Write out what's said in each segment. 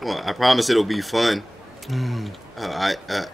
Well, I promise it'll be fun. Uh, I, uh,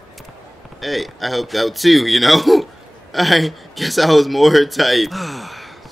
hey, I hope that too, you know? I guess I was more her type.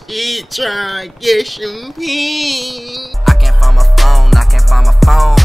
she try to get champagne. I can't find my phone, I can't find my phone.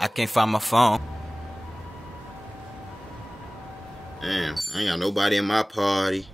I can't find my phone. Damn, I ain't got nobody in my party.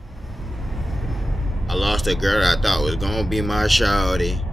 I lost a girl I thought was gonna be my shawty.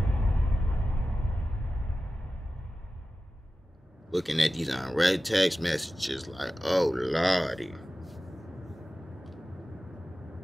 Looking at these unread text messages like, oh lordy.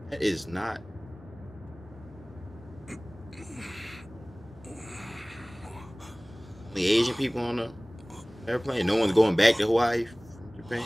That is not. Only Asian people on the airplane. No one's going back to Hawaii from Japan.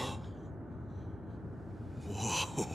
Whoa.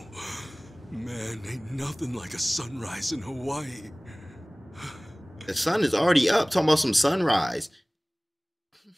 Man, ain't nothing like a sunrise in Hawaii. The sun is already up. Talking about some sunrise.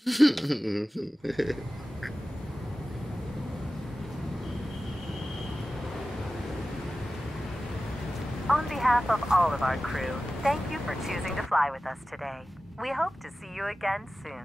On behalf of all of our crew, thank you for choosing to fly with us today. We hope to see you again soon.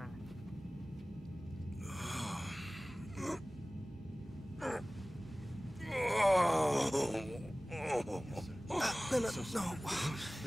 No, no, no.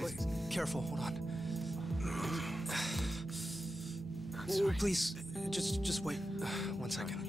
Wait, careful, hold on. Oh, please, just just wait uh, one second.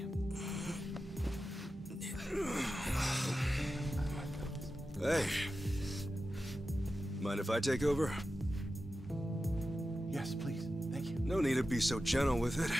Hey. Mind if I take over? Yes, please. Thank you. No need to be so gentle with it.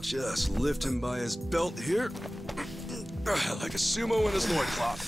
Just lift him by his belt here. Like a sumo in his loincloth.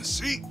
See?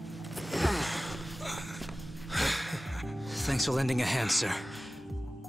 Thanks for lending a hand, sir.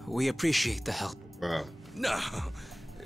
We appreciate the help. Bro. No.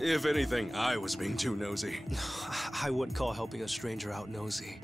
If anything, I was being too nosy. I wouldn't call helping a stranger out nosy.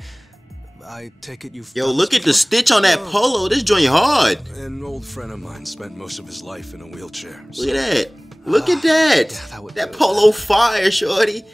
I take it you've. Yo, look this at the stitch on that polo. This joint hard. An old friend of mine spent most of his life in a wheelchair. Look at that. Look at that. yeah, that would that do it. polo fire, shorty.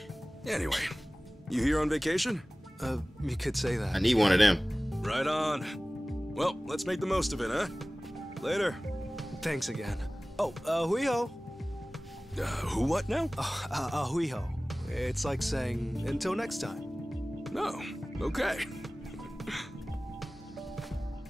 Anyway, you here on vacation? Uh, you could say that. I need one of them. Right on. Well, let's make the most of it, huh? Later. Thanks again. Oh, uh, hui ho. Uh, who what now? Uh, uh, hui ho. It's like saying until next time. No. Okay.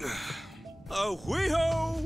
Oh, wee ho!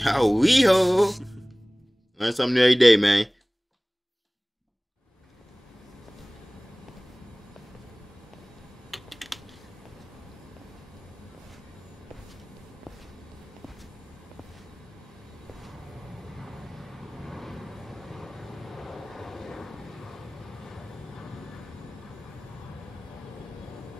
How we. Learn something new every day, man.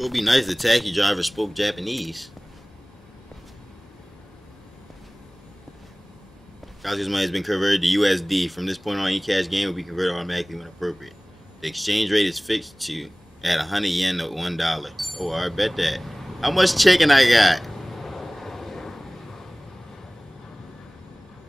It would be nice if the taxi driver spoke Japanese. Kazu's money has been converted to USD. From this point on, eCash game will be converted automatically when appropriate. The exchange rate is fixed to at 100 yen to one dollar. Oh, I bet that. How much chicken I got?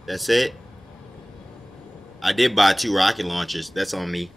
That's it. I did buy two rocket launchers. That's on me.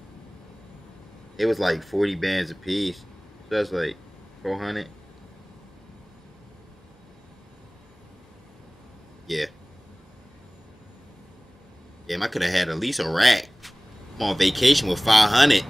It was like 40 bands a piece. So that's like 400. Yeah. Damn, I could have had at least a rack. I'm on vacation with 500.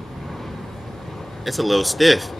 That's a little stiff. Is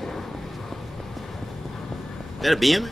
that a BM?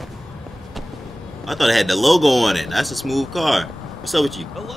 I thought it had the logo on it. That's a smooth car. What's up with you? Hello!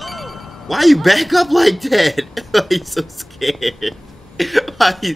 Why you back up like that? Why are you so scared? Why you,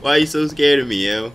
why you so scared of me, yo?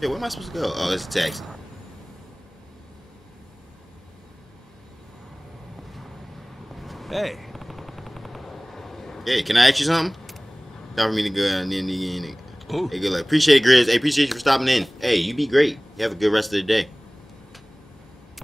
Yeah, where am I supposed to go? Oh, it's a taxi. Hey. Hey, can I ask you something? Time for me to go and then the Ooh. Hey, good luck. Appreciate it, Grizz. Hey, appreciate you for stopping in. Hey, you be great. You have a good rest of the day.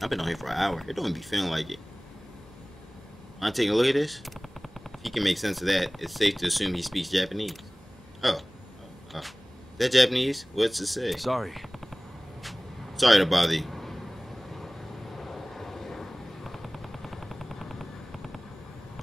I've been on here for an hour. It don't be feeling like it. To take a look at this? If he can make sense of that, it's safe to assume he speaks Japanese. Oh. oh, oh. That Japanese? What's it say? Sorry. Sorry to bother you.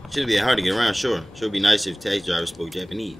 Shouldn't be that hard to get around, sure. Sure would be nice if taxi drivers spoke Japanese.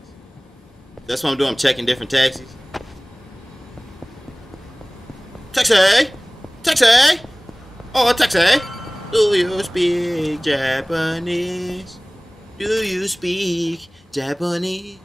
That's what I'm doing. I'm checking different taxis. Taxi! Taxi! Oh, taxi. Do you speak Japanese? Do you speak Japanese?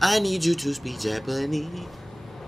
I need you to speak Japanese.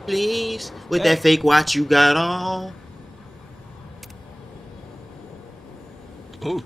Please. With Hey. that fake watch you got on. Oh,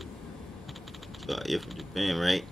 Uh, you're from Japan, right?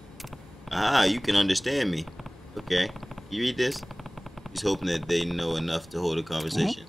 Ah, you can understand me. Okay. You read this? He's hoping that they know enough to hold a conversation.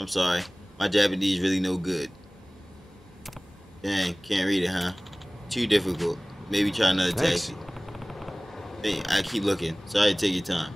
I'm sorry. My Japanese is really no good. Dang, can't read it, huh? Too difficult. Maybe try another Thanks. taxi. Hey, I keep looking. Sorry to take your time.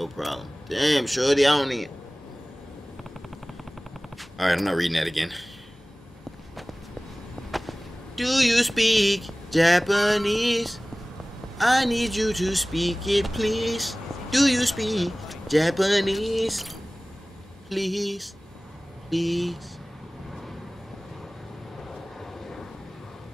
No problem. Damn, shorty, I don't need it. Alright, I'm not reading that again. Do you speak Japanese? I need you to speak it, please. Do you speak Japanese? Please, please.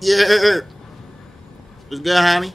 Yeah. What's good, homie?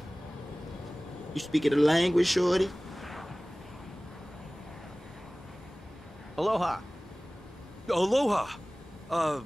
You speaking the language, shorty? Aloha. aloha. Uh,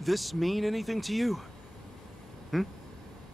this mean anything to you? Hmm?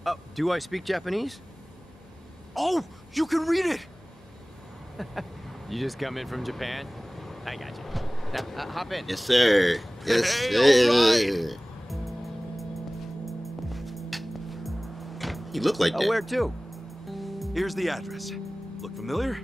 Oh, do I speak Japanese? Oh, you can read it. You just come in from Japan? I got you. Now, uh, hop in. Yes, sir. Yes, Hey, sir. You look like Oh, that. where to? Here's the address. Look familiar?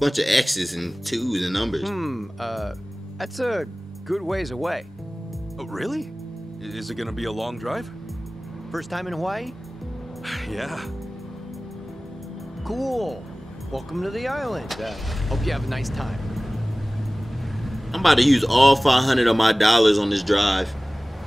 Bunch of X's and twos and numbers. Hmm, uh, that's a good ways away. Oh, really? Is it gonna be a long drive? First time in Hawaii? Yeah. Cool. Welcome to the island. Uh, hope you have a nice time. I'm about to use all 500 of my dollars on this drive,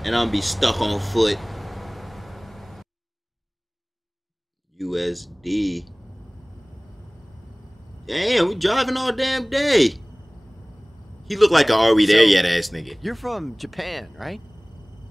and I'm gonna be stuck on foot. USD. Damn, we driving all damn day. He looked like a are we there yet ass nigga. You're from Japan, right?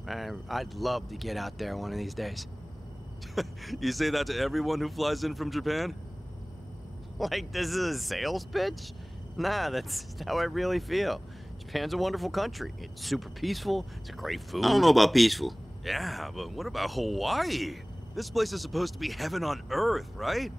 I'd love to get out there one of these days. You say that to everyone who flies in from Japan? Like this is a sales pitch? Nah, that's how I really feel. Japan's a wonderful country. It's super peaceful. It's a great food. I don't know about peaceful. Yeah, but what about Hawaii? This place is supposed to be heaven on earth, right?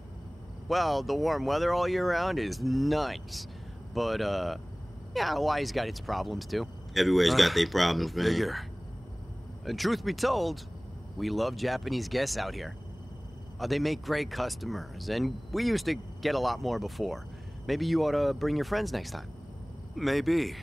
Well, the warm weather all year round is nice. But, uh, yeah, Hawaii's got its problems too. Everywhere's got Ah, their problems, man. Figure. And truth be told, we love Japanese guests out here. Uh, they make great customers, and we used to get a lot more before. Maybe you ought to bring your friends next time. Maybe.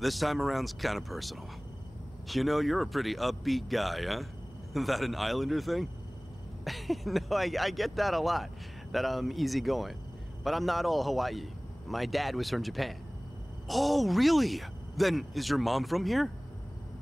This time around's kind of personal. You know, you're a pretty upbeat guy, huh? Is that an islander thing? no, I, I get that a lot, that I'm easygoing. But I'm not all Hawaii. My dad was from Japan. Oh, really? Then is your mom from here?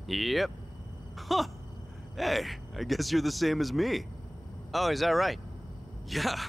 Yep. Huh. Hey, I guess you're the same as me. Oh, is that right? Yeah.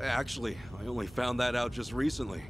Actually, I only found that out just recently.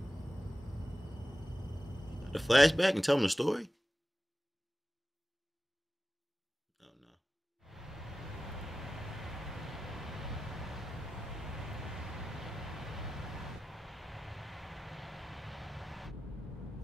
The flashback and tell them the story?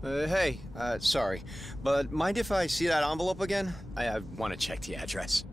Uh, hey, uh, sorry, but mind if I see that envelope again? I, I want to check the address.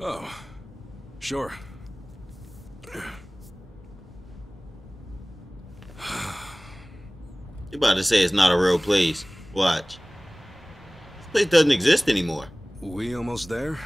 Oh, sure. You about to say it's not a real place. Watch. This place doesn't exist anymore. We almost there?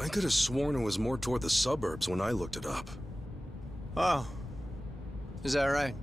I could have sworn it was more toward the suburbs when I looked it up. Oh. Is that right?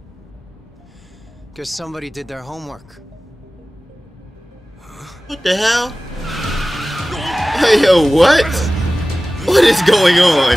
Guess somebody did their homework. What the hell? Hey, yo, what? What is going on?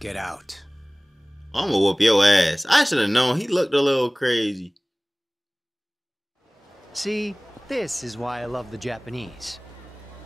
Get out. I'm gonna whoop your ass. I should have known. He looked a little crazy. See, this is why I love the Japanese.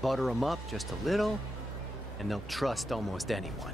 Butter them up just a little, and they'll trust almost anyone.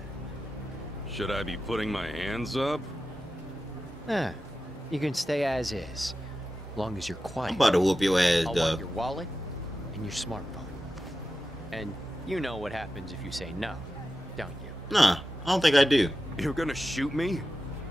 Should I be putting my hands up? Eh, you can stay as is, long as you're quiet. I'm about to whoop your ass, I'll want dog. your wallet and your smartphone. And you know what happens if you say no, don't you? Nah, I don't think I do. You're gonna shoot me?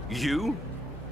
You?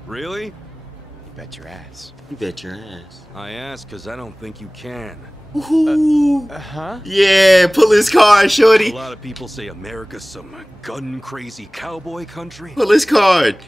Really? You bet your ass. You bet your ass. I ask because I don't think you can. Ooh. Uh-huh. yeah, pull his card, A lot of people say America's some gun-crazy cowboy country, Pull his card.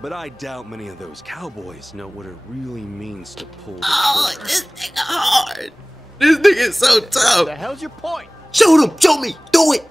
but I doubt many of those cowboys know what it really means to pull the Oh, trigger. this nigga hard. This nigga is so The hell's your point? Show him. Show me. Do it.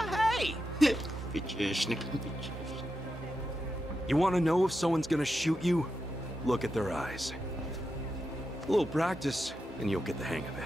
Hey! Bitch ass nigga. Bitch ass. You want to know if someone's gonna shoot you? Look at their eyes. A little practice, and you'll get the hang of it.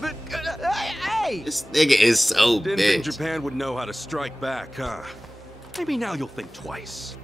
But, uh, hey, hey! This nigga is so Didn't think bitch. Japan would know how to strike back, huh? Maybe now you'll think twice.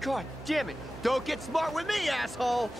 God damn it! Don't get smart with me, asshole!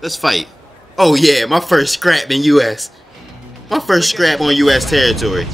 Let's fight. Oh yeah, my first scrap in U.S. My first scrap on U.S. territory.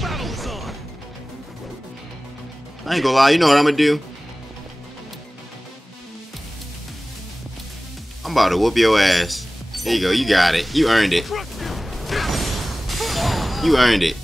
I ain't gonna lie. You know what I'm gonna do? I'm about to whoop your ass. There you go. You got it. You earned it. You earned it.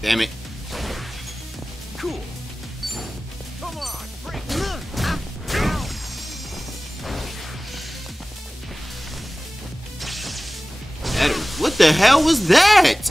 Damn it. Cool. Come on, break! That, what the hell was that?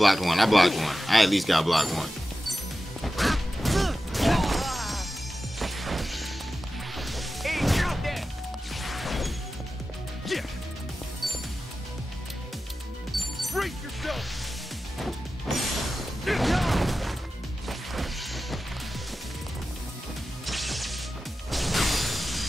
Blocked one. I blocked one. I at least got blocked one.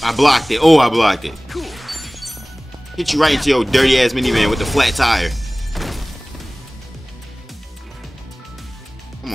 I blocked it. Oh, I blocked it. Hit you right into your dirty ass minivan with the flat tire.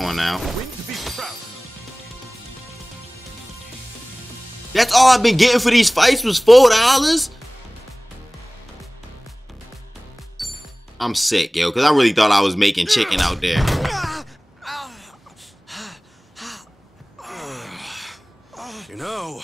Come on now. Win to be proud. That's all I've been getting for these fights was four dollars. I'm sick, yo, because I really thought I was making chicken out there. You know,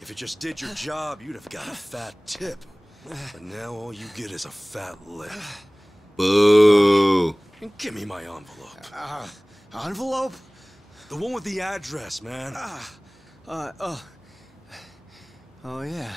if you just did your job, you'd have got a fat tip. But now all you get is a fat lip. Boo. And give me my envelope. Uh, envelope? The one with the address, man. Uh, oh. Oh, yeah.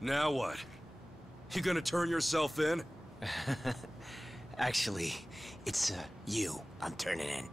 Now what? You gonna turn yourself in? Actually, it's uh, you I'm turning in.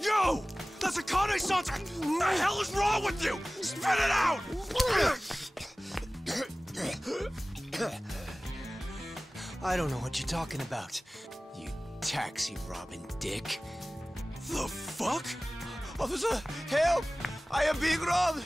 Yo! That's a Kane Sans! What the hell is wrong with you? Spit it out! I don't know what you're talking about. You taxi robbing dick. The fuck? Officer, help! I am being robbed!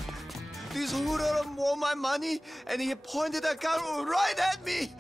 This hoodlum won my money and he pointed a gun right at me!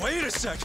Wait a sec!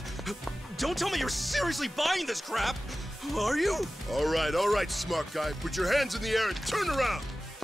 Don't tell me you're seriously buying this crap! Are you? All right, all right, smart guy. Put your hands in the air and turn around.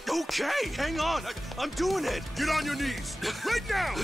Okay, hang on. I, I'm doing it. Get on your knees. Right now.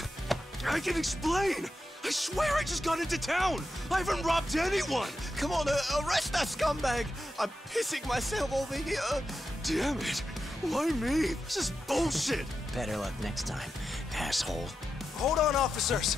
I can explain. I swear I just got into town. I haven't robbed anyone. Come on, uh, arrest that scumbag! I'm pissing myself over here! Damn it. Why me? This is bullshit. Better luck next time, asshole. Hold on, officers.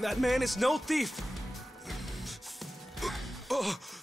That man is no thief.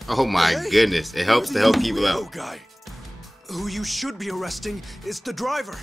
Oh my goodness. It helps to help people out. guy. Who you should be arresting is the driver.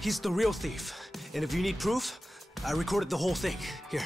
He's the real thief. And if you need proof, I recorded the whole thing. Here.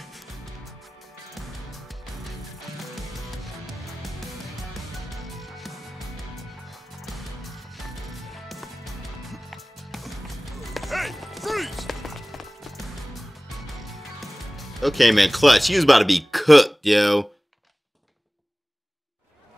Okay, man, clutch. He was about to be cooked, yo.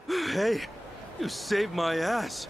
Hey, you saved my ass.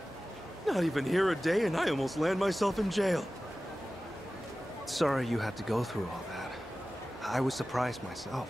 Not even here a day and I almost land myself in jail. Sorry you had to go through all that. I was surprised myself.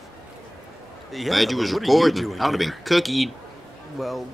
Yeah, Glad you but was what are you recording. I would have been cookied. Well,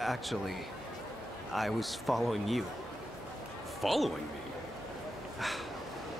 actually, I was following you. Following me?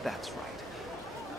That's right.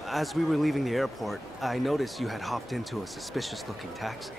As we were leaving the airport, I noticed you had hopped into a suspicious looking taxi.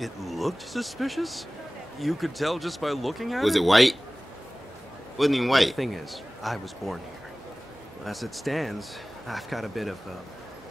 It looked suspicious? You could tell just by looking at it? Was it white? Wasn't even white. The thing is, I was born here. As it stands, I've got a bit of a,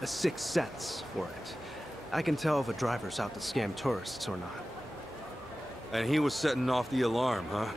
a sixth sense for it. I can tell if a driver's out to scam tourists or not. And he was setting off the alarm, huh?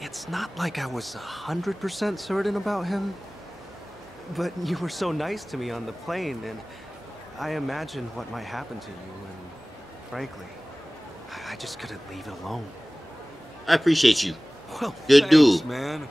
It's not like I was a hundred percent certain about him. But you were so nice to me on the plane, and I imagined what might happen to you, and frankly, I- I just couldn't leave it alone. I appreciate you. Well, Good thanks, dude. man.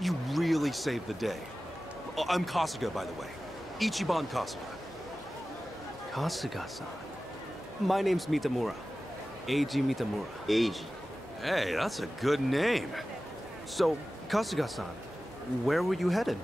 You really saved the day. Oh, I'm Kasuga, by the way. Ichiban Kasuga. Kasuga-san. My name's Mitamura. Eiji Mitamura. Age. Hey, that's a good name. So, Kasuga-san, where were you headed,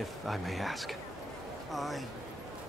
if I may ask? I...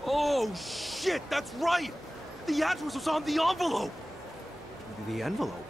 Oh, shit, that's right! The address was on the envelope! The envelope?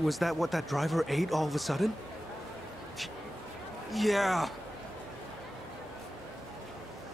Was that what that driver ate all of a sudden? Yeah.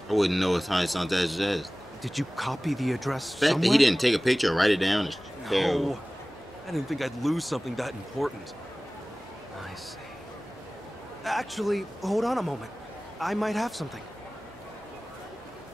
I wouldn't know as high sounds as it is. Did you copy the address The fact somewhere? that he didn't take a picture or write it down is terrible. No. I didn't think I'd lose something that important. I see. Actually, hold on a moment. I might have something.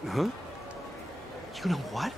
Huh? You know what?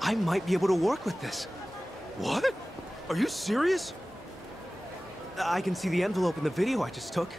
I might be able to work with this. What? Are you serious? I can see the envelope in the video I just took.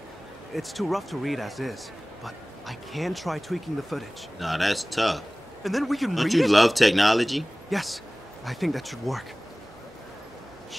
It's too rough to read as is, but I can try tweaking the footage. Nah, that's tough. And then we can Don't read you it? love technology? Yes, I think that should work.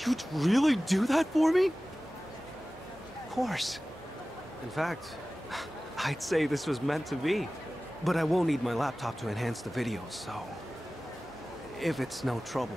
You'd really do that for me? Of course. In fact, I'd say this was meant to be. But I won't need my laptop to enhance the video, so... If it's no trouble...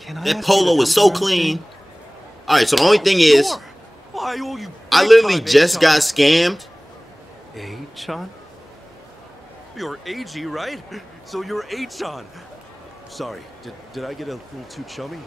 Can I That polo is so clean. Alright, so the only thing is, Why I literally just got scammed. Chan? You're Eiji, right? So you're Ei-chan. Sorry, did, did I get a little too chummy?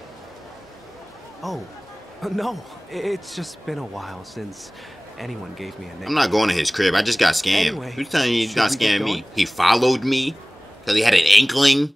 Oh, no. It's just been a while since anyone gave me a name. I'm not going to his crib. I just got scammed. Anyway, Who's telling you he's should not we scamming me? He followed me because he had an inkling.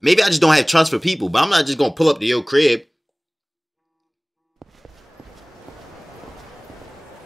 Maybe I just don't have trust for people, but I'm not just gonna pull up to your crib.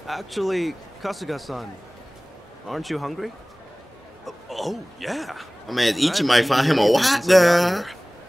Actually, Kasuga-san, aren't you hungry? Oh, yeah. My man Ichi haven't might find him a anything white since I got girl.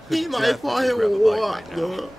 here. He might find him a definitely grab a bite right now. girl.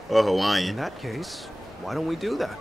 Or In that case, why don't we do that?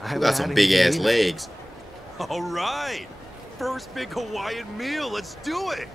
I You haven't got some big ass eat. legs. All right. First big Hawaiian meal. Let's do it.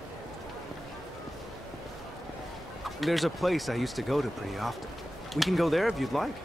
There's a place I used to go to pretty often. We can go there if you'd like.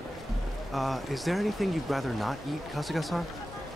Uh, is there anything you'd rather not eat, Kasuga-san?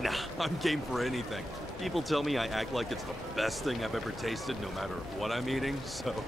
Nah, I'm game for anything. People tell me I act like it's the best thing I've ever tasted, no matter what I'm eating, so...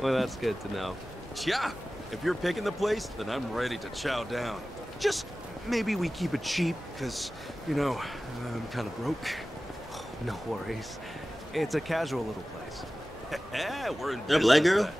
Well, that's good to know. Yeah, if you're picking the place, then I'm ready to chow down. Just maybe we keep it cheap, because, you know, I'm kind of broke. No worries. It's a casual little place. We're in That black girl? then.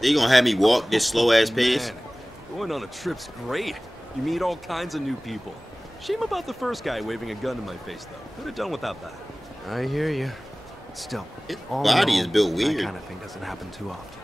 They gonna have me walk this slow ass pace? Man, going on a trip's great. You meet all kinds of new people. Shame about the first guy waving a gun in my face, though. Could have done without that. I hear you. Still, His all in body all, is built weird. That kind of thing doesn't happen too often.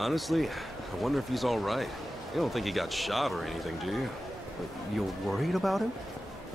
Honestly, I wonder if he's all right. You don't think he got shot or anything, do you? But You're worried about him?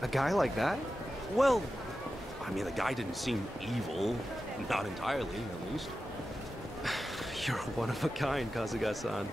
A guy like that? Well, I mean, the guy didn't seem evil. Not entirely, at least. You're one of a kind, Kasuga-san.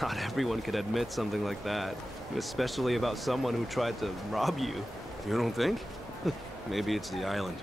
Not everyone could admit something like that, especially about someone who tried to rob you. You don't think? Maybe it's the island.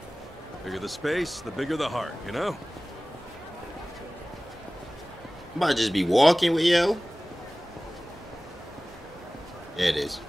Bigger the space, the bigger the heart, you know? I might just be walking with yo. There it is.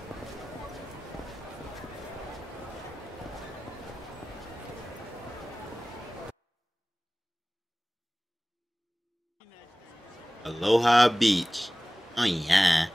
Aloha Beach. Oh yeah.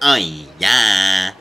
Oh yeah.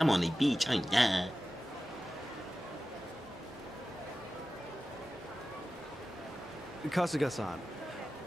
I'm on the beach. Oh yeah. Kasuga-san,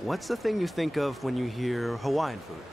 what's the thing you think of when you hear Hawaiian food?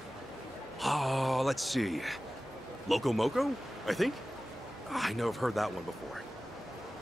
Oh, let's see. Loco Moco, I think? I know I've heard that one before.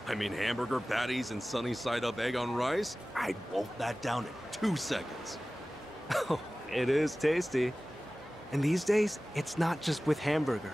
I mean, hamburger patties and sunny side up egg on rice? I'd wolf that down in two seconds. Oh, it is tasty. And these days, it's not just with hamburger.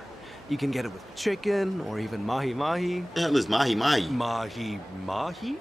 You can get it with chicken or even mahi mahi. The hell is mahi mahi? Mahi mahi?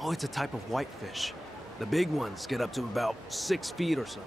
Oh, it's a type of whitefish. The big ones get up to about six feet or so.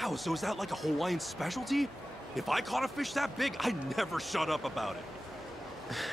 Wow, so is that like a Hawaiian specialty? If I caught a fish that big, I'd never shut up about it.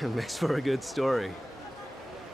It makes for a good story.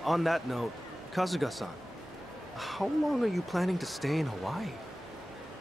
On that note, Kasuga-san, how long are you planning to stay in Hawaii?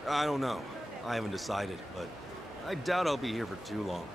I don't know. I haven't decided, but I doubt I'll be here for too long.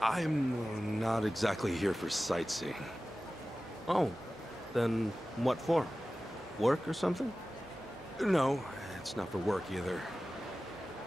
I'm not exactly here for sightseeing. Oh, then what for? Work or something? No, it's not for work either.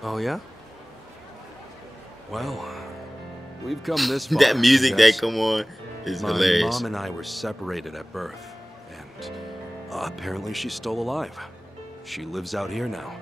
Oh yeah? Well, we've come this far. that music that come on is My hilarious. mom and I were separated at birth, and uh, apparently she's still alive. She lives out here now.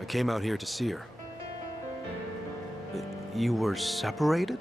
I came out here to see her. You were separated?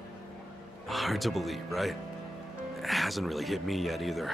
Hard to believe, right? It hasn't really hit me yet either.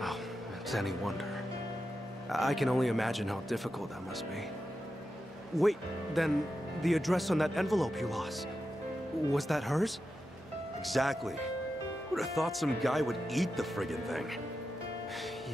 Oh, it's any wonder. I can only imagine how difficult that must be. Wait, then the address on that envelope you lost, was that hers? Exactly. Would have thought some guy would eat the friggin' thing.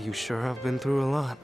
You sure have been through a lot.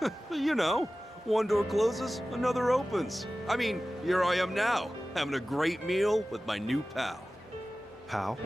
You know, one door closes, another opens. I mean, here I am now, having a great meal with my new pal. Pal?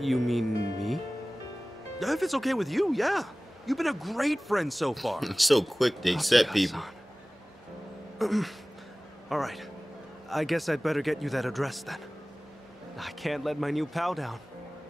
You mean me? If it's okay with you, yeah. You've been a great friend so far. so quick to accept people. All right. I guess I'd better get you that address then. I can't let my new pal down,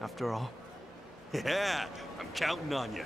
after all. yeah, I'm counting on you.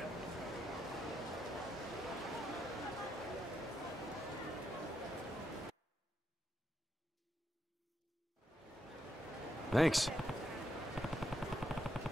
Thanks.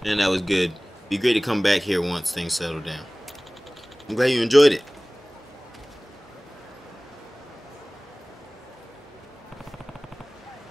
And that was good. Be great to come back here once things settle down. I'm glad you enjoyed it.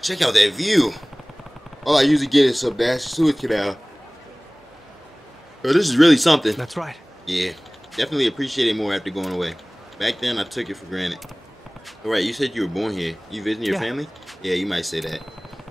Check out that view. All I usually get is some nasty Suez Canal. Oh, this is really something. That's right. Yeah, definitely appreciate it more after going away. Back then, I took it for granted. All right, you said you were born here. You visiting your Yeah. family? Yeah, you might say that.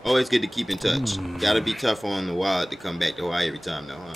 Always good to keep in touch. Hmm. Gotta be tough on the wild to come back to Hawaii every time, though, huh?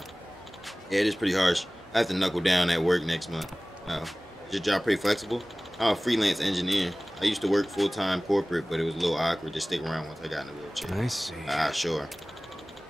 Yeah, it is pretty harsh. I have to knuckle down at work next month. Oh, is your job pretty flexible? I'm a freelance engineer. I used to work full time corporate, but it was a little awkward to stick around once I got in a wheelchair. I see. Ah, sure.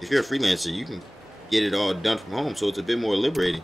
If you're a freelancer, you can get it all done from home, so it's a bit more liberating.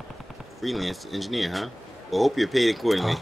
Freelance engineer, huh? Well, hope you're paid accordingly.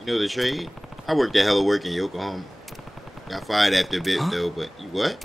You know the trade? I worked at Hello Work in Yokohama. Got fired after a bit, though, but you what?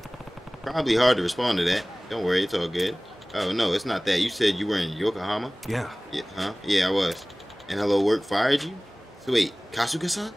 Probably hard to respond to that. Don't worry, it's all good. Oh, no, it's not that. You said you were in Yokohama? Yeah. Yeah, huh? Yeah, I was. And Hello Work fired you? So wait, Kasuga-san?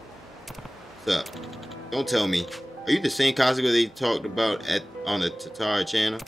What's up? Don't tell me. Are you the same Kasuga they talked about at on the Tatara channel?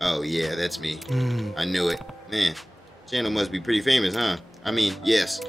Oh yeah, that's me. Mm. I knew it. Man, channel must be pretty famous, huh? I mean, yes.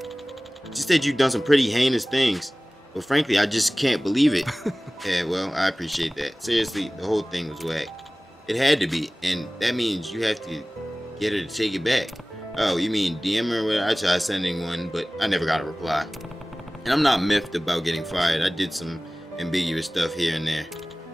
Just said you've done some pretty heinous things. But frankly, I just can't believe it. yeah, well, I appreciate that. Seriously, the whole thing was whack. It had to be, and that means you have to get her to take it back. Oh, you mean DM her? Well, I tried sending one, but I never got a reply. And I'm not miffed about getting fired. I did some ambiguous stuff here and there.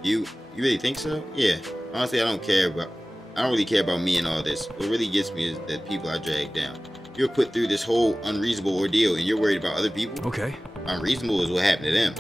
You, you really think so? Yeah. Honestly, I don't care about. I don't really care about me and all this. What really gets me is that people I drag down. You're put through this whole unreasonable ordeal, and you're worried about other people. Okay. Unreasonable is what happened to them.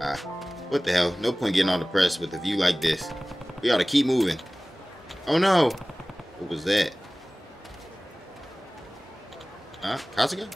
Ah, what the hell? No point getting all depressed with a view like this. We gotta keep moving. Oh no! What was that? Huh? Kasuga?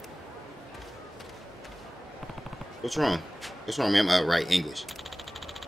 What's wrong? What's wrong, man? Uh, right, English.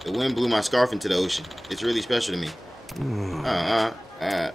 The wind blew my scarf into the ocean. It's really special to me. Uh, uh, uh.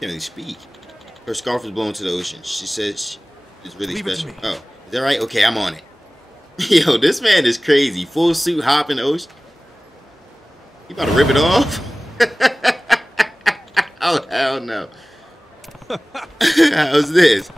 Can't really speak. Her scarf was blown to the ocean. She says she- it's really Leave it special. me. Oh, is that right? Okay, I'm on it. Yo, this man is crazy. Full suit hopping the ocean. You about to rip it off? oh hell no. How's this?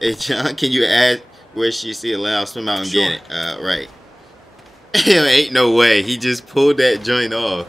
Hey John, can you add where she see a loud swim out and get it? Uh, right. Yo, ain't no way. He just pulled that joint off.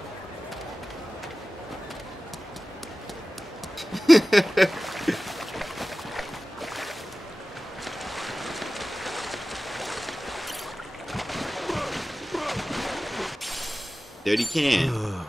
Dirty can.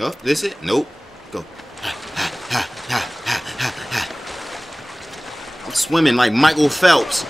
oh, this it? Nope. Go. I'm swimming like Michael Phelps.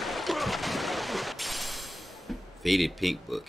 Faded pink book.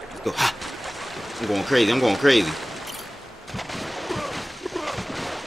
Let's go. I'm going crazy. I'm going crazy.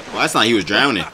Well, that's not he was drowning.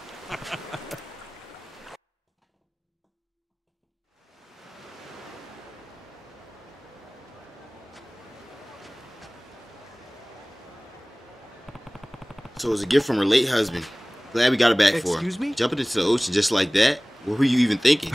So it was a gift from her late husband. Glad we got it back for her. Excuse me? Jumping into the ocean just like that? What were you even thinking?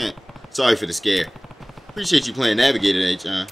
Sorry for the scare. Appreciate you playing Navigator today, John.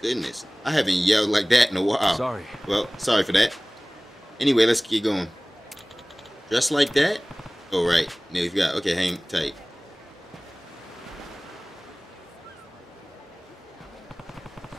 Goodness, I haven't yelled like that in a while. Sorry. Well, sorry for that. Anyway, let's get going. Just like that? Oh, right. No, you got. Okay, hang tight.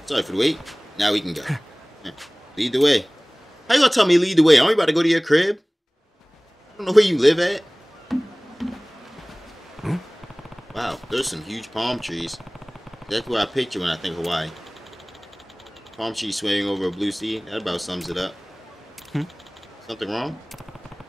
Sorry for the wait. Now we can go. Lead the way. How you gonna tell me lead the way? We about to go to your crib? I don't know where you live at. Wow, there's some huge palm trees. That's what I picture when I think Hawaii. Palm trees swaying over a blue sea. That about sums it up. Hmm. Something wrong?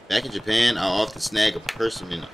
Back in Japan, I'll often snag a persimmon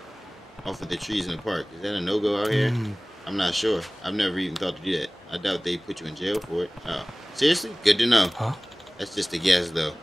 off of the trees in the park. Is that a no-go out here? Hmm. I'm not sure. I've never even thought to do that. I doubt they put you in jail for it. Oh, seriously? Good to know. Huh? That's just a guess, though.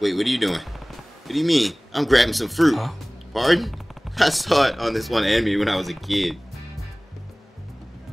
Wait, what are you doing? What do you mean? I'm grabbing some fruit. Huh? Pardon? I saw it on this one anime when I was a kid.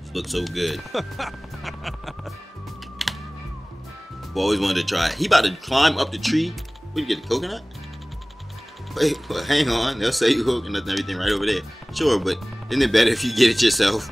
It looks so good. I've always wanted to try it. He about to climb up the tree. What, you get a coconut? Wait, well, hang on. They'll say you coconut and everything right over there. Sure, but isn't it better if you get it yourself?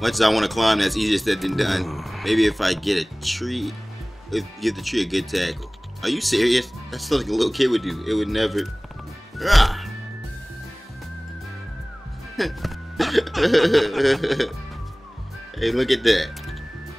Much as I want to climb, that's easier said than done. Mm. Maybe if I get a tree, if give the tree a good tackle. Are you serious? That's something a little kid would do. It would never. Ah. hey, look at that.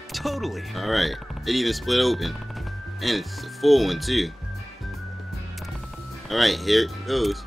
Totally. All right, it even split open, and it's a full one too. All right, here it goes.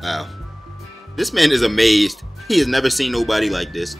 Wow, this man is amazed. He has never seen nobody like this.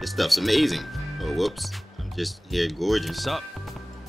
This stuff's amazing. Oh, whoops! I'm just here gorging. What's up?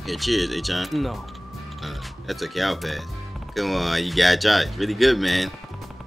Here, cheers, H. John. No. Uh, that's a cow pass. Come on, you gotta try it. Really good, man.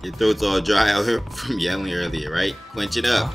Your throat's all dry out here from yelling earlier, right? Quench it up.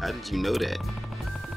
How did you know that?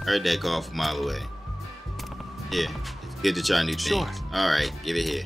Heard that call from a mile away. Yeah, it's good to try new things. Sure. All right, give it here.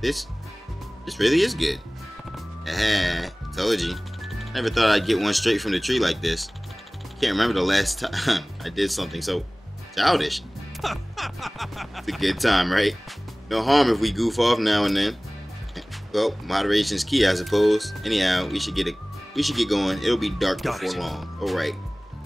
This, this really is good. Ah, told you. Never thought I'd get one straight from the tree like this. Can't remember the last time I did something so childish. It's a good time, right? No harm if we goof off now and then. Well, moderation's key, I suppose. Anyhow, we should get it. We should get going. It'll be dark Got before it. long. All right,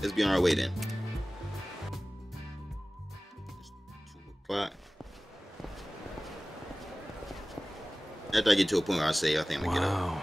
let's be on our way then. Two o'clock. After I get to a point where I say I think I'm gonna get up. Wow.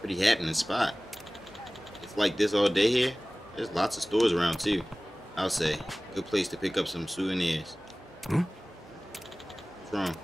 Pretty happening spot. It's like this all day here. There's lots of stores around too. I'll say, good place to pick up some souvenirs. Hmm? What's wrong?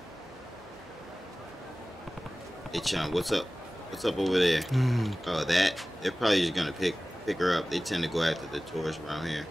Hey, Chun, what's up? What's up over there? Hmm. Oh, that? They're probably just gonna pick pick her up. They tend to go after the tourists around here.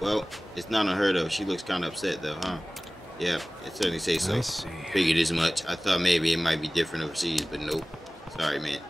Well, it's not unheard of. She looks kind of upset though, huh? Yeah, it certainly say so. I see. Figured as much. I thought maybe it might be different overseas, but nope. Sorry, man.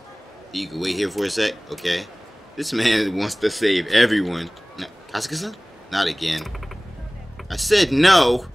You can wait here for a sec, okay? This man wants to save everyone. No, Kasuga-san? Not again. I said no.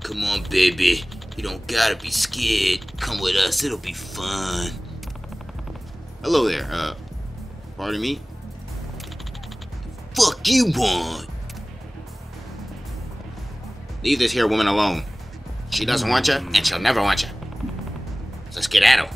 Come on, baby. You don't gotta be scared. Come with us. It'll be fun. Hello there. Uh, pardon me? Fuck you want? Leave this here woman alone. She doesn't want you, and she'll never want you. Let's get So skedaddle.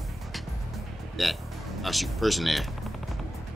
That, I'll shoot person there.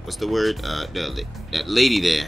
what's the word? Uh, the, that lady there,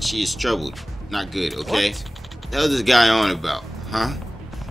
she is troubled. Not good, okay? What? The hell this guy on about, huh?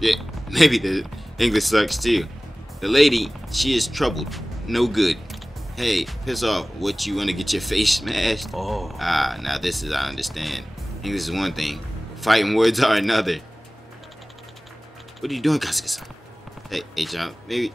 Yeah, maybe the English sucks too. The lady, she is troubled. No good. Hey, piss off. What you want to get your face smashed? Oh. Ah, now this is I understand. English is one thing. Fighting words are another. What are you doing, Kasuga-san? Hey, hey, John, maybe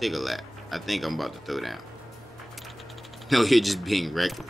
take a lap. I think I'm about to throw down. No, you're just being reckless.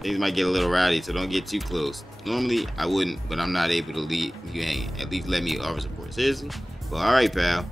Things might get a little rowdy, so don't get too close. Normally, I wouldn't, but I'm not able to leave you hanging. At least let me offer support. Seriously? Well, alright, pal.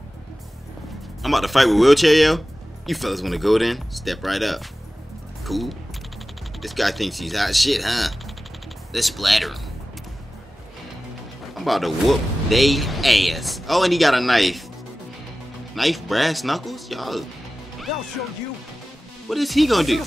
I'm about to fight with wheelchair, yo. You fellas want to go then? Step right up. Cool. This guy thinks he's hot shit, huh? Let's splatter him. I'm about to whoop they ass. Oh, and he got a knife. Knife, brass knuckles? Y'all, I'll show you. what is he gonna do?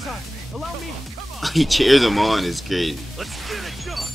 Kasuga-san, Allow me. he cheers him on. It's crazy. Let's get it done.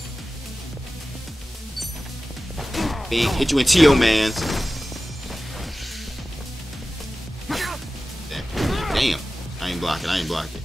Big hit you in Tio Mans. Damn. Damn. I ain't blocking. I ain't blocking.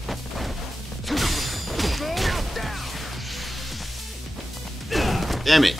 Damn it.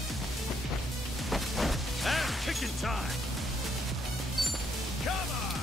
Kicking time. Come on.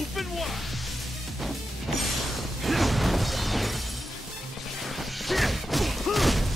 Open wide.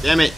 Damn it.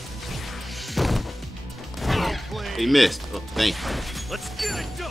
He missed. Oh, thank you. Let's get it done.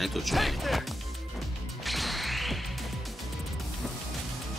Ankle train.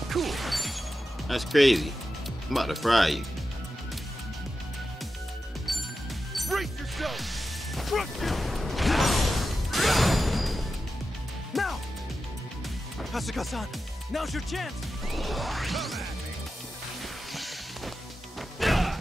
Cool. That's crazy. I'm about to fry you. Brace yourself. Crush you. Kasuga-san, now's your chance. Ass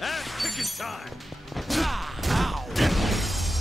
ah, kicking time. Ah,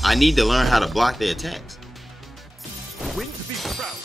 I need to learn how to block their attacks. Win to be proud.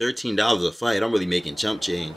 Thirteen dollars a fight. I'm really making chump change.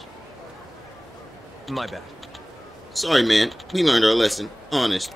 My bad. Sorry, man. We learned our lesson. Honest.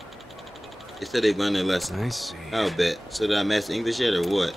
They said they learned their lesson. I see. I'll bet. So did I master English yet or what?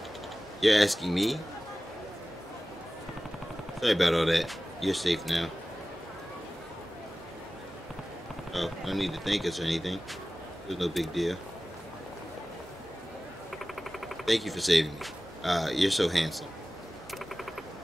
You're asking me? Sorry about all that. You're safe now. Oh, no need to thank us or anything. It was no big deal. Thank you for saving me. Uh, you're so handsome.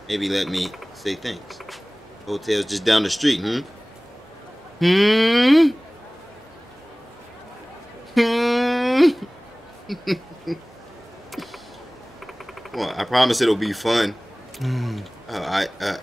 Maybe let me say thanks. Hotel's just down the street, hmm? Hmm? Hmm? well, I promise it'll be fun. Oh, I, uh,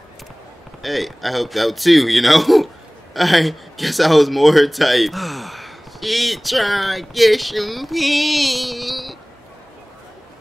hey, I hope out too, you know? I guess I was more her type. she tried to get champagne.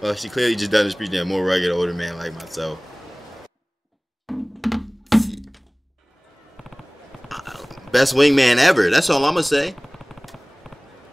Well, she clearly just down the street a more rugged older man like myself. Best wingman ever. That's all I'm gonna say.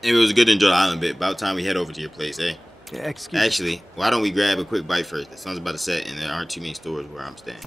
It was good to enjoy the island bit. About time we head over to your place, eh? Yeah, excuse me. Actually, why don't we grab a quick bite first? The sun's about to set, and there aren't too many stores where I'm staying.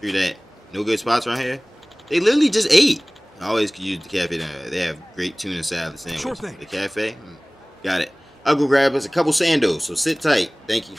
True that. No good spots around here. They literally just ate. I always could use the cafe. There. They have great tuna salad sandwiches. Sure thing. The cafe. Mm. Got it. I'll go grab us a couple sandos. So sit tight. Thank you.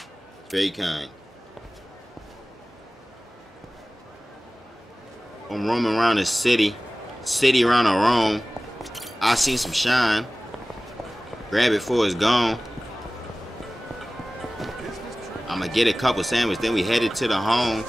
Very kind. I'm roaming around the city. City around a Rome. I seen some shine. Grab it before it's gone. I'ma get a couple sandwiches, then we headed to the home.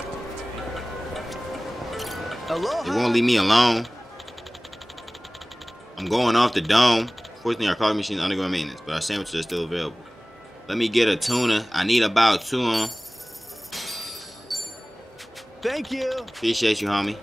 They won't leave me alone. I'm going off the dome. Fortunately, our coffee machine's undergoing maintenance, but our sandwiches are still available. Let me get a tuna. I need about two of them. Thank you. Appreciate you, homie.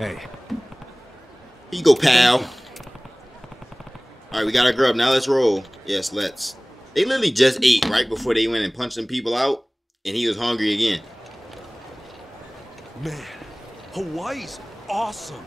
Hey, Here you go, pal. Alright, we got our grub. Now let's roll. Yes, let's. They literally just ate right before they went and punched some people out, and he was hungry again. Man, Hawaii's awesome.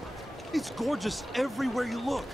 It's gorgeous everywhere you look.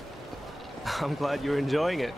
I'm glad you're enjoying it.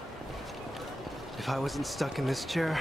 If I wasn't stuck in this chair,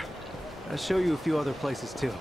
I'd show you a few other places too.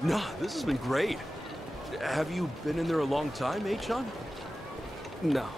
Nah, this has been great. Have you been in there a long time, eh, John? No.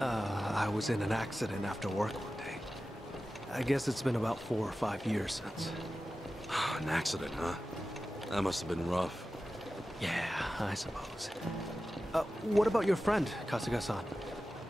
Uh, I was in an accident after work one day. I guess it's been about four or five years since. An accident, huh? That must have been rough. Yeah, I suppose. Uh, what about your friend, Kasuga-san?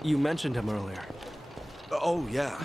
You mentioned him earlier. Oh, yeah.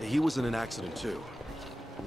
He was in an accident, too.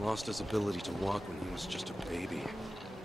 Lost his ability to walk when he was just a baby.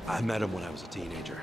I met him when I was a teenager.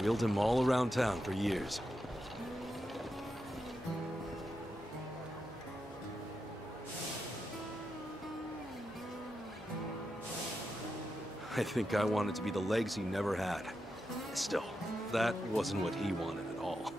Wheeled him all around town for years. I think I wanted to be the legs he never had. Still, that wasn't what he wanted at all.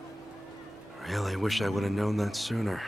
Really wish I would have known that sooner.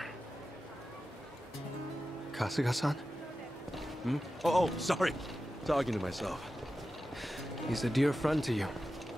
Kasuga-san? Hmm? Oh, oh, sorry. Talking to myself. He's a dear friend to you,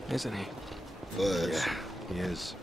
isn't he? Was. Yeah, he is.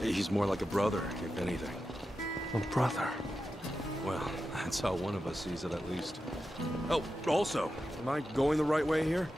He's more like a brother, if anything. A brother. Well, that's how one of us sees it, at least. Oh, also, am I going the right way here?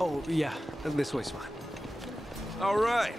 Oh, yeah. This way's fine. All right.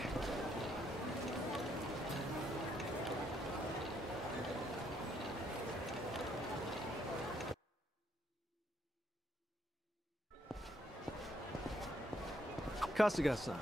Kasuga-san,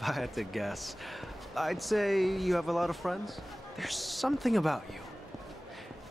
if I had to guess, I'd say you have a lot of friends. There's something about you.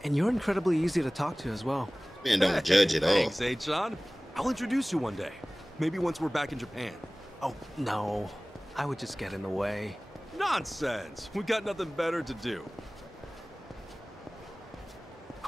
And you're incredibly easy to talk to as well. Man, don't judge at all. Thanks, eh, John? I'll introduce you one day. Maybe once we're back in Japan. Oh, no. I would just get in the way. Nonsense! We got nothing better to do.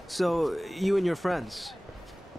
So, you and your friends,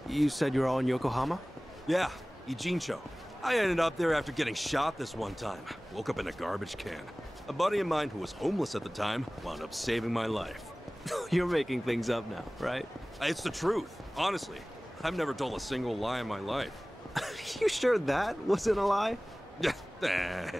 you said you're all in Yokohama? Yeah, Ijincho. I ended up there after getting shot this one time. Woke up in a garbage can. A buddy of mine who was homeless at the time wound up saving my life. you're making things up now, right? It's the truth, honestly. I've never told a single lie in my life. you sure that wasn't a lie? Yeah.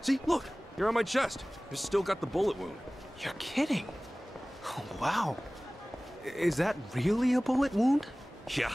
See, look, you're on my chest. You still got the bullet wound. You're kidding. Oh, wow. Is that really a bullet wound? Yeah.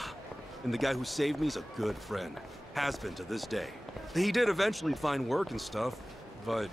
And the guy who saved me's a good friend. Has been to this day. He did eventually find work and stuff, but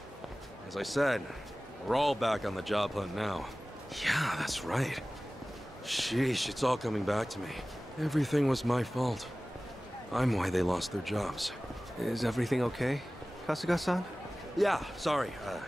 as I said, we're all back on the job hunt now. Yeah, that's right. Sheesh, it's all coming back to me. Everything was my fault. I'm why they lost their jobs. Is everything okay, Kasuga-san? Yeah, sorry. Uh,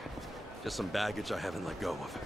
just some baggage I haven't let go of.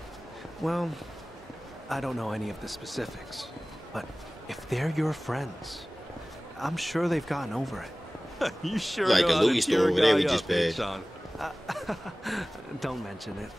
Well, I don't know any of the specifics, but if they're your friends, I'm sure they've gotten over it. you sure Like know a Louis store cheer a over there, we just up, paid. Sean? Don't mention it.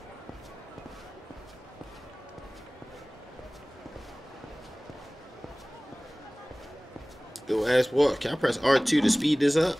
Go ask what? Can I press R2 to speed this up?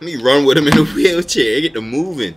Let me run with him in a wheelchair. Get them moving.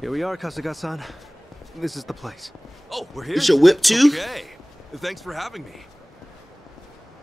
Here we are, Kasuga-san. This is the place. Oh, we're here. It's should whip too? Okay. Thanks for having me.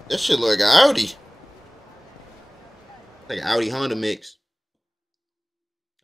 That shit look like an Audi. Like an Audi Honda mix.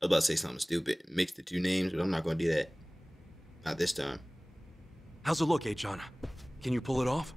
I was about to say something stupid. Mix the two names, but I'm not gonna do that. Not this time. How's it look, Ei-chan? Can you pull it off?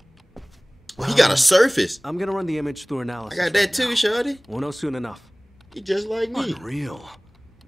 Well, he got a um, surface. I'm gonna run the image through analysis. I got that too, shorty. We'll know soon enough. He just like me. Unreal.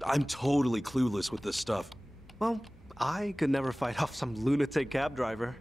I'm totally clueless with this stuff. Well, I could never fight off some lunatic cab driver.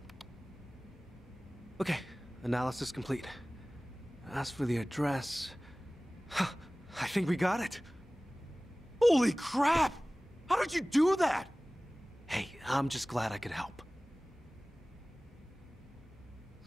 Okay, analysis complete. As for the address... Huh, I think we got it. Holy crap! How did you do that? Hey, I'm just glad I could help.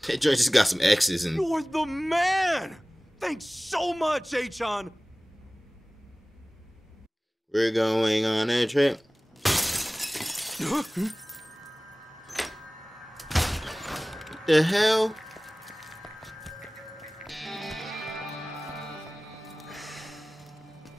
That joint just got some X's and You're the man! Thanks so much, Ei-chan! we're going on a trip. the hell?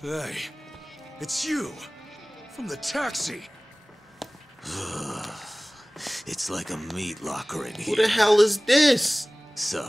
Hey, it's you. From the taxi. It's like a meat locker in Who here. the hell is this? So,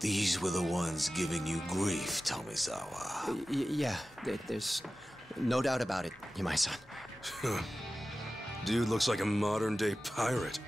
these were the ones giving you grief, Tomizawa. Y- yeah, there- there's no doubt about it, Yamai-san. Dude looks like a modern day pirate.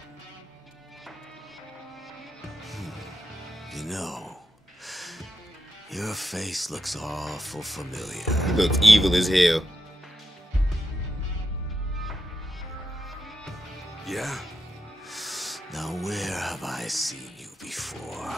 You know, Your face looks awful familiar. He looks evil as hell. Yeah? Now, where have I seen you before?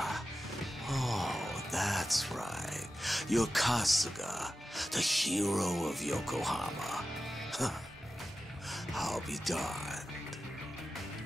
Oh, that's right. You're Kasuga, the hero of Yokohama. Huh. I'll be darned.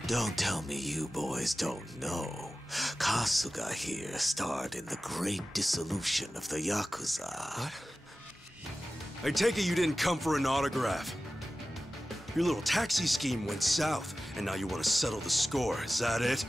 Don't tell me you boys don't know. Kasuga here starred in the great dissolution of the Yakuza. What? I take it you didn't come for an autograph. Your little taxi scheme went south, and now you want to settle the score. Is that it?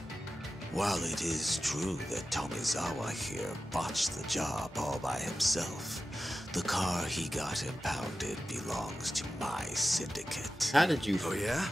While it is true that Tomizawa here botched the job all by himself, the car he got impounded belongs to my syndicate. How did you? Oh, yeah?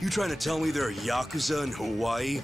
You trying to tell me there are Yakuza in Hawaii?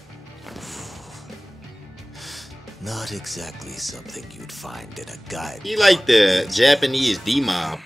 Not exactly something you'd find in a guide. He like the Japanese D mob.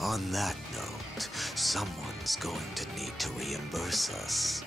On that note, someone's going to need to reimburse us.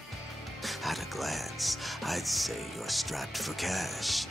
At a glance, I'd say you're strapped for cash.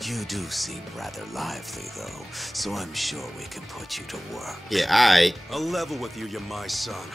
You do seem rather lively, though, so I'm sure we can put you to work. Yeah, I. I'll level with you, you're my son.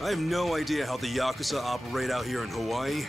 I have no idea how the Yakuza operate out here in Hawaii.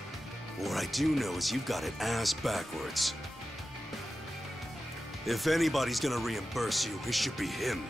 What I do know is you've got it ass backwards. If anybody's gonna reimburse you, it should be him.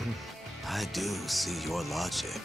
I do see your logic.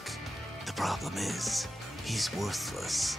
The problem is, he's worthless.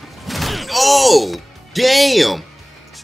Oh, damn!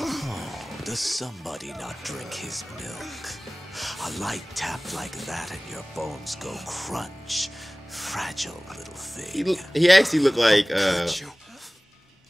Oh, does somebody not drink his milk? A light tap like that and your bones go crunch. Fragile little He thing. look, he actually looked like uh.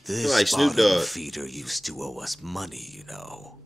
This like Snoop bottom Dogg. feeder used to owe us money, you know.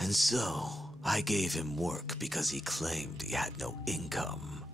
And so, I gave him work because he claimed he had no income.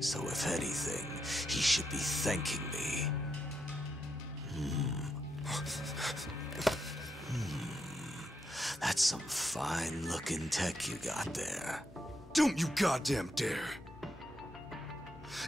So if anything, he should be thanking me. Hmm. Hmm. That's some fine looking tech you got there. Don't you goddamn dare.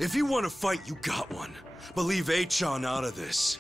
If you want to fight, you got one. But leave Ei-chan out of this.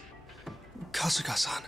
Kasuga-san,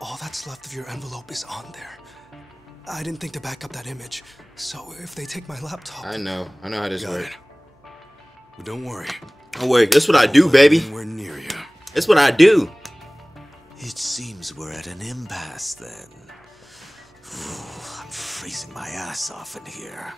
all that's left of your envelope is on there. I didn't think to back up that image, so if they take my laptop... I know. I know how this Got works. it. Well, don't worry. Oh, don't worry. That's what I do, baby. Anywhere near you. That's what I do. It seems we're at an impasse then. Ooh, I'm freezing my ass off in here.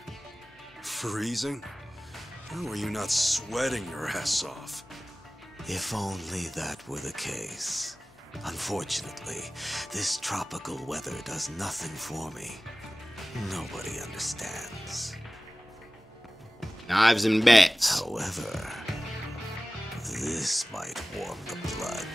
Freezing? How are you not sweating your ass off? If only that were the case. Unfortunately, this tropical weather does nothing for me. Nobody understands. Knives and bats. However, this might warm the blood.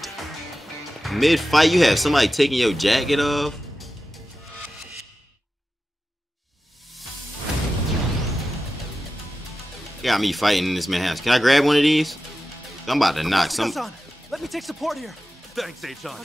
Mid fight, you have somebody taking your jacket off. Got me fighting in this man's house. Can I grab one of these? I'm about to knock some. Let me take support here. Thanks, Ei-chan.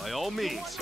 By all means.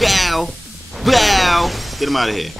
Bow! Bow! Get him out of here.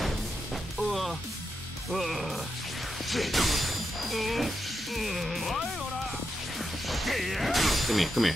Come here, come here.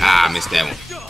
Ah, I missed that one.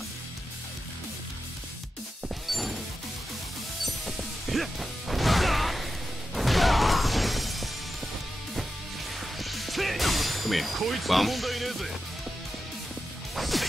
Come here. Bum.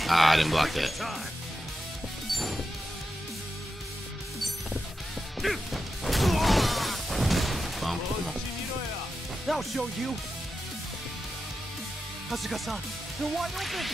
Ah, I didn't block that. Bum, come on. Now show you. Kasuga-san, you're wide open.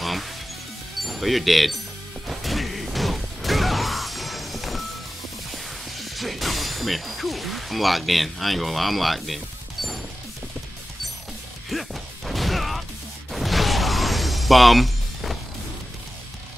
Bum. Oh, you're dead. Come here. I'm locked in. I ain't gonna lie, I'm locked in. Bum.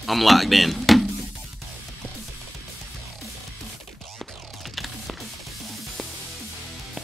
I'm locked in.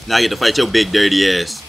Now I get to fight your big dirty ass.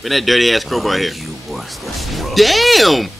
Bring that dirty ass crowbar here. You worthless rogue. Damn!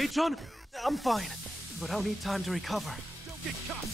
You okay, Ei-chan? I'm fine, but I'll need time to recover. Don't get caught.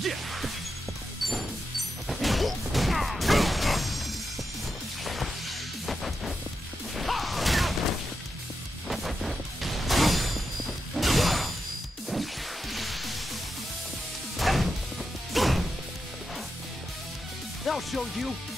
Yeah. I'll show you.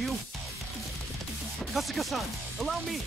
You. Kasuga-san, allow me.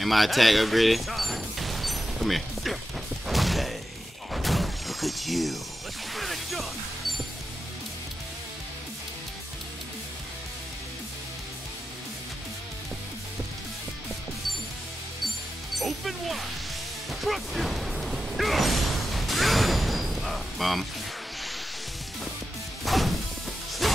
Am I attack upgraded?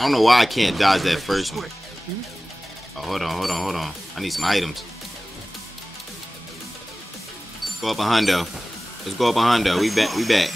I don't know why I can't dodge that first one. Oh, hold on, hold on, hold on. I need some items. Go up a hundo. Let's go up a hundo. We back. We back.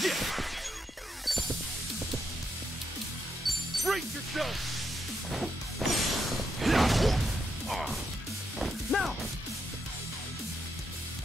Now!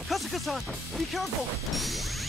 Kasuga-san, be careful!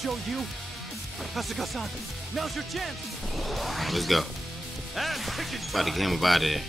Show you! Kasuga-san, now's your chance! Let's go. About to get him out of there.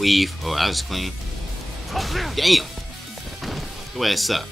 Weave. Oh, that was clean. Damn. Your ass up.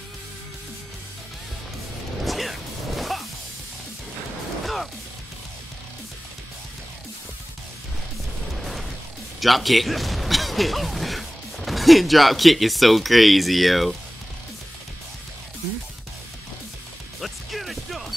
Drop kick. Drop kick is so crazy, yo. Let's get it done.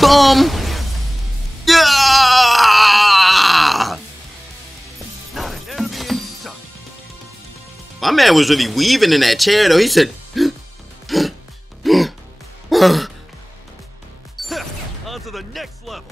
Boom! Yeah! Not an enemy in sight. My man was really weaving in that chair, though. He said, On to the next level.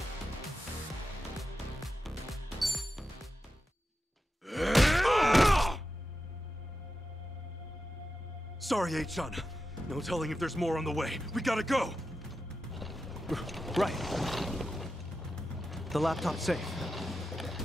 Sorry, Ei-chan. No telling if there's more on the way. We gotta go. Right. The laptop's safe.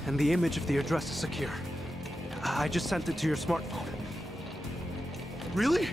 And the image of the address is secure. I just sent it to your smartphone. Really?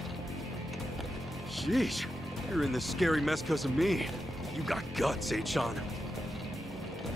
Jeez, you're in this scary mess because of me. You got guts, Ei-chan.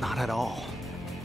Not at all.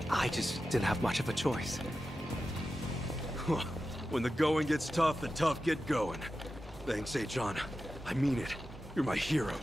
I just didn't have much of a choice. when the going gets tough, the tough get going. Thanks, Ei-chan. I mean it. You're my hero.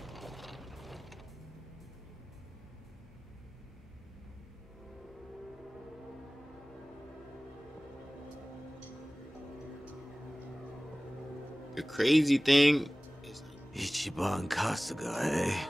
the crazy thing is Ichiban Kasuga, eh?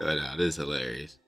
Oh, no, this is hilarious.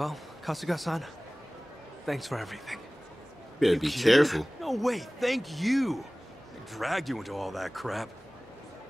Well, Kasuga-san, thanks for everything. You better You be kidding? careful. No way, thank you. I dragged you into all that crap.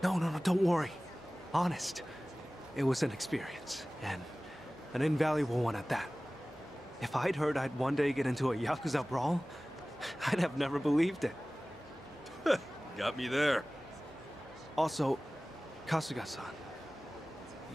No, no, no, don't worry. Honest. It was an experience, and an invaluable one at that. If I'd heard I'd one day get into a Yakuza brawl, I'd have never believed it. Got me there. Also, Kasuga-san,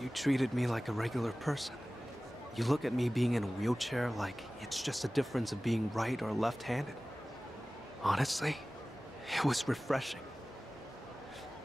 you treated me like a regular person. You look at me being in a wheelchair like it's just a difference of being right or left handed. Honestly, it was refreshing.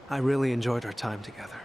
I really enjoyed our time together.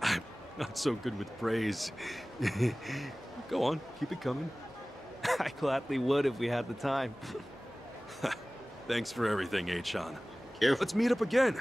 I'm not so good with praise. Go on, keep it coming. I gladly would if we had the time. Thanks for everything, Ei-chan. Careful. Let's meet up again.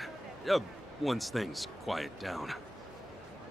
Uh, once things quiet down.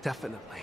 Definitely.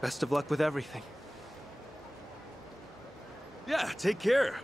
Best of luck with everything. Yeah, take care.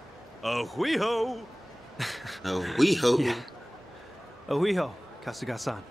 A hui ho. Oh, we hope. Yeah. Ohiho, Kasuga-san.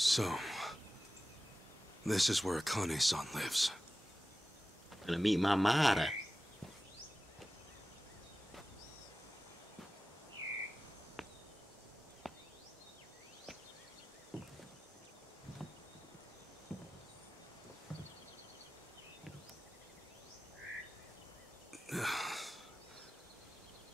So, this is where Akane-san lives. Gonna meet my Mara.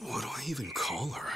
What do I even call her?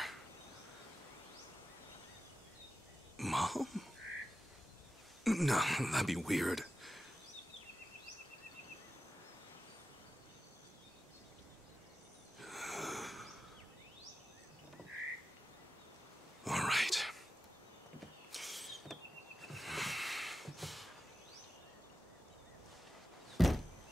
Mom? No, that'd be weird. All right.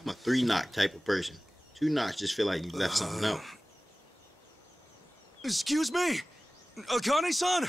I'm a three knock type of person. Two knocks just feel like you left something out. Uh, excuse me? Akane-san?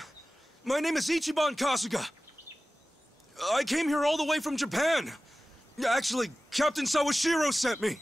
My name is Ichiban Kasuga. I came here all the way from Japan. Actually, Captain Sawashiro sent me.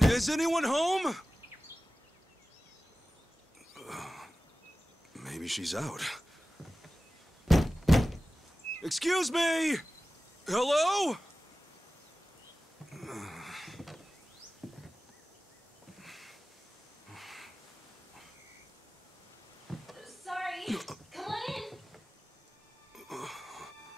Is anyone home? Maybe she's out. Excuse me! Hello?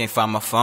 Can't find my phone.